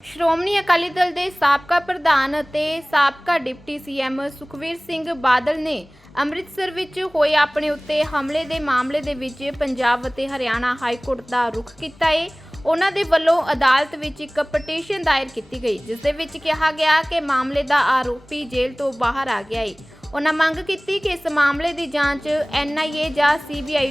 ਸ਼੍ਰੋਮਣੀ ਅਕਾਲੀ ਦਲ ਦੇ ਸਾਬਕਾ ਪ੍ਰਧਾਨ ਅਤੇ ਸਾਬਕਾ ਡਿਪਟੀ ਸੀਐਮ ਸੁਖਵੀਰ ਸਿੰਘ ਬਾਦਲ ਨੇ ਅੰਮ੍ਰਿਤਸਰ ਵਿੱਚ ਹੋਏ ਆਪਣੇ ਉੱਤੇ ਹਮਲੇ ਦੇ ਮਾਮਲੇ ਦੇ ਵਿੱਚ ਪੰਜਾਬ ਅਤੇ ਹਰਿਆਣਾ ਹਾਈ ਕੋਰਟ ਦਾ ਰੁਖ ਕੀਤਾ ਹੈ ਉਹਨਾਂ ਦੇ ਵੱਲੋਂ ਅਦਾਲਤ ਵਿੱਚ ਇੱਕ ਪਟੀਸ਼ਨ ਦਾਇਰ ਕੀਤੀ ਗਈ, ਜਿਸ ਦੇ ਵਿੱਚ ਕਿਹਾ ਗਿਆ ਕਿ ਮਾਮਲੇ ਦਾ ਆਰੋਪੀ ਜੇਲ੍ਹ ਤੋਂ ਬਾਹਰ ਆ ਗਿਆ ਹੈ ਉਹਨਾਂ ਮੰਗ ਕੀਤੀ ਕਿ ਇਸ ਮਾਮਲੇ ਦੀ ਜਾਂਚ ਐਨਆਈਏ ਜਾਂ ਸੀਬੀਆਈ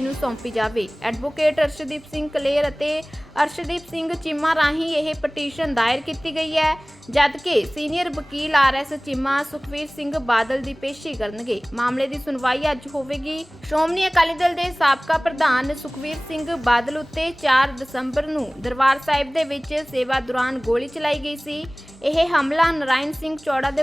ਨੂੰ ਸੌਂਪੀ ਜਾਵੇ। ਐਡਵੋਕੇਟ ਅਰਸ਼ਦੀਪ ਸਿੰਘ ਕਲੇਰ ਅਤੇ ਅਰਸ਼ਦੀਪ ਸਿੰਘ ਚੀਮਾ ਰਾਹੀਂ ਇਹ ਪਟੀਸ਼ਨ ਦਾਇਰ ਕੀਤੀ ਗਈ ਹੈ, ਜਦਕਿ ਸੀਨੀਅਰ ਵਕੀਲ ਆਰਐਸ ਚੀਮਾ ਸੁਖਵੀਰ ਸਿੰਘ ਬਾਦਲ ਦੀ ਪੇਸ਼ੀ ਕਰਨਗੇ। ਮਾਮਲੇ ਦੀ ਸੁਣਵਾਈ ਅੱਜ ਹੋਵੇਗੀ। ਸ਼੍ਰੋਮਣੀ ਅਕਾਲੀ ਦਲ ਦੇ ਸਾਬਕਾ ਪ੍ਰਧਾਨ ਸੁਖਵੀਰ ਸਿੰਘ ਬਾਦਲ ਉੱਤੇ 4 ਦਸੰਬਰ ਨੂੰ ਦਰਬਾਰ ਸਾਹਿਬ ਦੇ ਵਿੱਚ ਸੇਵਾ ਦੌਰਾਨ ਗੋਲੀ ਚਲਾਈ ਗਈ ਸੀ। ਇਹ ਹਮਲਾ ਨਰਾਇਣ ਸਿੰਘ ਚੌੜਾ ਦੇ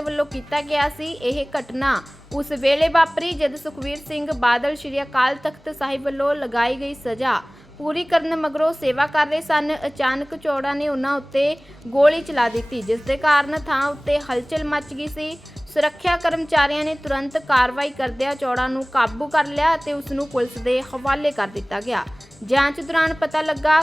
ਵੱਲੋਂ ਕੀਤਾ ਗਿਆ ਸੀ। ਇਹ ਘਟਨਾ ਉਸ ਵੇਲੇ ਵਾਪਰੀ, ਜਦ ਸੁਖਵੀਰ ਸਿੰਘ ਬਾਦਲ ਸ਼੍ਰੀ ਅਕਾਲ ਤਖਤ ਸਾਹਿਬ ਵੱਲੋਂ ਲਗਾਈ ਗਈ ਸਜ਼ਾ ਪੂਰੀ ਕਰਨ ਮਗਰੋਂ ਸੇਵਾ ਕਰ ਰਹੇ ਸਨ। ਅਚਾਨਕ ਚੌੜਾ ਨੇ ਉਹਨਾਂ ਉੱਤੇ ਗੋਲੀ ਚਲਾ ਦਿੱਤੀ, ਜਿਸ ਦੇ ਕਾਰਨ ਥਾਂ ਉੱਤੇ ਹਲਚਲ ਮਚ ਗਈ ਸੀ। ਸੁਰੱਖਿਆ ਕਰਮਚਾਰੀਆਂ ਨੇ ਤੁਰੰਤ ਕਾਰਵਾਈ ਕਰਦਿਆਂ ਚੌੜਾ ਨੂੰ ਕਾਬੂ ਕਰ ਲਿਆ ਅਤੇ ਉਸ ਨੂੰ ਪੁਲਿਸ ਦੇ ਹਵਾਲੇ ਕਰ ਦਿੱਤਾ ਗਿਆ। ਜਾਂਚ ਦੌਰਾਨ ਪਤਾ ਲੱਗਾ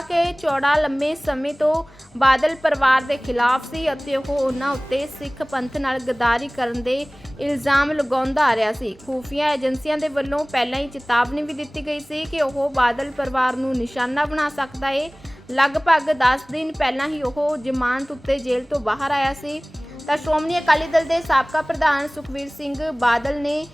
ਕਿ ਚੌੜਾ ਲੰਮੇ ਸਮੇਂ ਤੋਂ ਬਾਦਲ ਪਰਿਵਾਰ ਦੇ ਖਿਲਾਫ ਸੀ ਅਤੇ ਉਹ ਉਹਨਾਂ ਉੱਤੇ ਸਿੱਖ ਪੰਥ ਨਾਲ ਗਦਾਰੀ ਕਰਨ ਦੇ ਇਲਜ਼ਾਮ ਲਗਾਉਂਦਾ ਆ ਰਿਹਾ ਸੀ। ਖੂਫੀਆ ਏਜੰਸੀਆਂ ਦੇ ਵੱਲੋਂ ਪਹਿਲਾਂ ਹੀ ਚੇਤਾਵਨੀ ਵੀ ਦਿੱਤੀ ਗਈ ਸੀ ਕਿ ਉਹ ਬਾਦਲ ਪਰਿਵਾਰ ਨੂੰ ਨਿਸ਼ਾਨਾ ਬਣਾ ਸਕਦਾ ਹੈ ਲਗਭਗ 10 ਦਿਨ ਪਹਿਲਾਂ ਹੀ ਉਹ ਜ਼ਮਾਨਤ ਉੱਤੇ ਜੇਲ੍ਹ ਤੋਂ ਬਾਹਰ ਆਇਆ ਸੀ। ਤਾਂ ਸ਼੍ਰੋਮਣੀ ਅਕਾਲੀ ਦਲ ਦੇ ਸਾਬਕਾ ਪ੍ਰਧਾਨ ਸੁਖਵੀਰ ਸਿੰਘ ਬਾਦਲ ਨੇ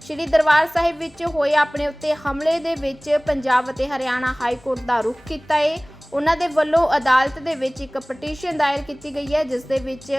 ਸ਼੍ਰੀ ਦਰਬਾਰ ਸਾਹਿਬ ਵਿੱਚ ਹੋਏ ਆਪਣੇ ਉੱਤੇ ਹਮਲੇ ਦੇ ਵਿੱਚ ਪੰਜਾਬ ਅਤੇ ਹਰਿਆਣਾ ਹਾਈ ਕੋਰਟ ਦਾ ਰੁਖ ਕੀਤਾ ਹੈ ਉਹਨਾਂ ਦੇ ਵੱਲੋਂ ਅਦਾਲਤ ਦੇ ਵਿੱਚ ਇੱਕ ਪਟੀਸ਼ਨ ਦਾਇਰ ਕੀਤੀ ਗਈ ਹੈ, ਜਿਸ ਦੇ ਵਿੱਚ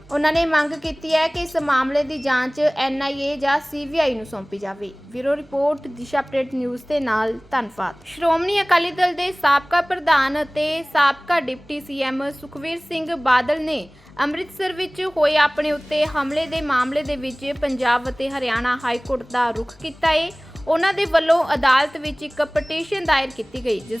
ਉਹਨਾਂ ਨੇ ਮੰਗ ਕੀਤੀ ਹੈ ਕਿ ਇਸ ਮਾਮਲੇ ਦੀ ਜਾਂਚ ਐਨਆਈਏ ਜਾਂ ਸੀਬੀਆਈ ਨੂੰ ਸੌਂਪੀ ਜਾਵੇ। Bureau report, Disha update news ਦੇ ਨਾਲ ਧੰਨਵਾਦ। ਸ਼੍ਰੋਮਣੀ ਅਕਾਲੀ ਦਲ ਦੇ ਸਾਬਕਾ ਪ੍ਰਧਾਨ ਅਤੇ ਸਾਬਕਾ ਡਿਪਟੀ ਸੀਐਮ ਸੁਖਵੀਰ ਸਿੰਘ ਬਾਦਲ ਨੇ ਅੰਮ੍ਰਿਤਸਰ ਵਿੱਚ ਹੋਏ ਆਪਣੇ ਉੱਤੇ ਹਮਲੇ ਦੇ ਮਾਮਲੇ ਦੇ ਵਿੱਚ ਪੰਜਾਬ ਅਤੇ ਹਰਿਆਣਾ ਹਾਈ ਕੋਰਟ ਦਾ ਰੁਖ ਕੀਤਾ ਏ। ਉਹਨਾਂ ਦੇ ਵੱਲੋਂ ਅਦਾਲਤ ਵਿੱਚ ਇੱਕ ਪਟੀਸ਼ਨ ਦਾਇਰ ਕੀਤੀ ਗਈ, ਜਿਸ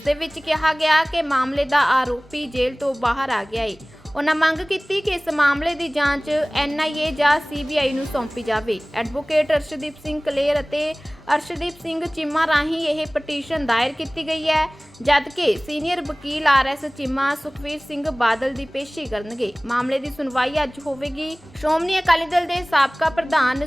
ਦੇ ਵਿੱਚ ਕਿਹਾ ਗਿਆ ਕਿ ਮਾਮਲੇ ਦਾ ਆਰੋਪੀ ਜੇਲ੍ਹ ਤੋਂ ਬਾਹਰ ਆ ਗਿਆ ਏ। ਉਹਨਾਂ ਮੰਗ ਕੀਤੀ ਕਿ ਇਸ ਮਾਮਲੇ ਦੀ ਜਾਂਚ ਐਨਆਈਏ ਜਾਂ ਸੀਬੀਆਈ ਨੂੰ ਸੌਂਪੀ ਜਾਵੇ। ਐਡਵੋਕੇਟ ਅਰਸ਼ਦੀਪ ਸਿੰਘ ਕਲੇਰ ਅਤੇ ਅਰਸ਼ਦੀਪ ਸਿੰਘ ਚੀਮਾ ਰਾਹੀਂ ਇਹ ਪਟੀਸ਼ਨ ਦਾਇਰ ਕੀਤੀ ਗਈ ਹੈ, ਜਦਕਿ ਸੀਨੀਅਰ ਵਕੀਲ ਆਰਐਸ ਚੀਮਾ ਸੁਖਵੀਰ ਸਿੰਘ ਬਾਦਲ ਦੀ ਪੇਸ਼ੀ ਕਰਨਗੇ। ਮਾਮਲੇ ਦੀ ਸੁਣਵਾਈ ਅੱਜ ਹੋਵੇਗੀ। ਸ਼੍ਰੋਮਣੀ ਅਕਾਲੀ ਦਲ ਦੇ ਸਾਬਕਾ ਪ੍ਰਧਾਨ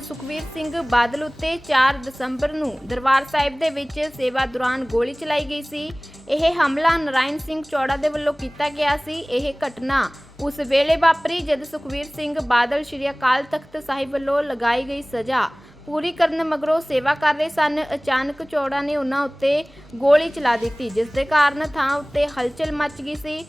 ਸੁਖਵੀਰ ਸਿੰਘ ਬਾਦਲ ਉੱਤੇ 4 ਦਸੰਬਰ ਨੂੰ ਦਰਬਾਰ ਸਾਹਿਬ ਦੇ ਵਿੱਚ ਸੇਵਾ ਦੌਰਾਨ ਗੋਲੀ ਚਲਾਈ ਗਈ ਸੀ। ਇਹ ਹਮਲਾ ਨਰਾਇਣ ਸਿੰਘ ਚੌੜਾ ਦੇ ਵੱਲੋਂ ਕੀਤਾ ਗਿਆ ਸੀ। ਇਹ ਘਟਨਾ ਉਸ ਵੇਲੇ ਵਾਪਰੀ ਜਦ ਸੁਖਵੀਰ ਸਿੰਘ ਬਾਦਲ ਸ਼੍ਰੀ ਅਕਾਲ ਤਖਤ ਸਾਹਿਬ ਵੱਲੋਂ ਲਗਾਈ ਗਈ ਸਜ਼ਾ। ਪੂਰੀ ਕਰਨ ਮਗਰੋਂ ਸੇਵਾ ਕਰ ਰਹੇ ਸਨ। ਅਚਾਨਕ ਚੌੜਾ ਨੇ ਉਹਨਾਂ ਉੱਤੇ ਗੋਲੀ ਚਲਾ ਦਿੱਤੀ, ਜਿਸ ਦੇ ਕਾਰਨ ਥਾਂ ਉੱਤੇ ਹਲਚਲ ਮਚ ਗਈ ਸੀ।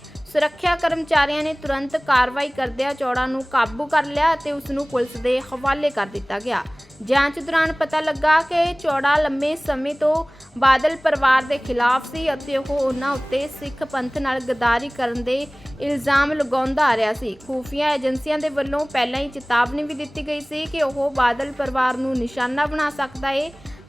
ਸੁਰੱਖਿਆ ਕਰਮਚਾਰੀਆਂ ਨੇ ਤੁਰੰਤ ਕਾਰਵਾਈ ਕਰਦਿਆਂ ਚੌੜਾ ਨੂੰ ਕਾਬੂ ਕਰ ਲਿਆ ਅਤੇ ਉਸ ਨੂੰ ਪੁਲਿਸ ਦੇ ਹਵਾਲੇ ਕਰ ਦਿੱਤਾ ਗਿਆ। ਜਾਂਚ ਦੌਰਾਨ ਪਤਾ ਲੱਗਾ ਕਿ ਚੌੜਾ ਲੰਮੇ ਸਮੇਂ ਤੋਂ ਬਾਦਲ ਪਰਿਵਾਰ ਦੇ ਖਿਲਾਫ ਸੀ ਅਤੇ ਉਹ ਉਹਨਾਂ ਉੱਤੇ ਸਿੱਖ ਪੰਥ ਨਾਲ ਗਦਾਰੀ ਕਰਨ ਦੇ ਇਲਜ਼ਾਮ ਲਗਾਉਂਦਾ ਆ ਰਿਹਾ ਸੀ। ਖੂਫੀਆ ਏਜੰਸੀਆਂ ਦੇ ਵੱਲੋਂ ਪਹਿਲਾਂ ਹੀ ਚੇਤਾਵਨੀ ਵੀ ਦਿੱਤੀ ਗਈ ਸੀ ਕਿ ਉਹ ਬਾਦਲ ਪਰਿਵਾਰ ਨੂੰ ਨਿਸ਼ਾਨਾ ਬਣਾ ਸਕਦਾ ਹੈ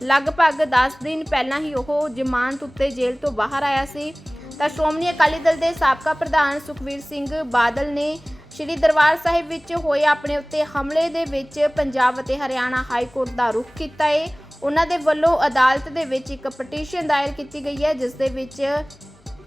ਲਗਭਗ 10 ਦਿਨ ਪਹਿਲਾਂ ਹੀ ਉਹ ਜ਼ਮਾਨਤ ਉੱਤੇ ਜੇਲ੍ਹ ਤੋਂ ਬਾਹਰ ਆਇਆ ਸੀ। ਤਾਂ ਸ਼੍ਰੋਮਣੀ ਅਕਾਲੀ ਦਲ ਦੇ ਸਾਬਕਾ ਪ੍ਰਧਾਨ ਸੁਖਵੀਰ ਸਿੰਘ ਬਾਦਲ ਨੇ ਸ਼੍ਰੀ ਦਰਬਾਰ ਸਾਹਿਬ ਵਿੱਚ ਹੋਏ ਆਪਣੇ ਉੱਤੇ ਹਮਲੇ ਦੇ ਵਿੱਚ ਪੰਜਾਬ ਅਤੇ ਹਰਿਆਣਾ ਹਾਈ ਕੋਰਟ ਦਾ ਰੁਖ ਕੀਤਾ ਹੈ ਉਹਨਾਂ ਦੇ ਵੱਲੋਂ ਅਦਾਲਤ ਦੇ ਵਿੱਚ ਇੱਕ ਪਟੀਸ਼ਨ ਦਾਇਰ ਕੀਤੀ ਗਈ ਹੈ, ਜਿਸ ਦੇ ਵਿੱਚ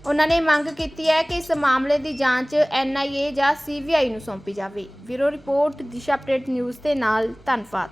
ਉਹਨਾਂ ਨੇ ਮੰਗ ਕੀਤੀ ਹੈ ਕਿ ਇਸ ਮਾਮਲੇ ਦੀ ਜਾਂਚ ਐਨਆਈਏ ਜਾਂ ਸੀਬੀਆਈ ਨੂੰ ਸੌਂਪੀ ਜਾਵੇ। Bureau report, Disha update news ਦੇ ਨਾਲ ਧੰਨਵਾਦ।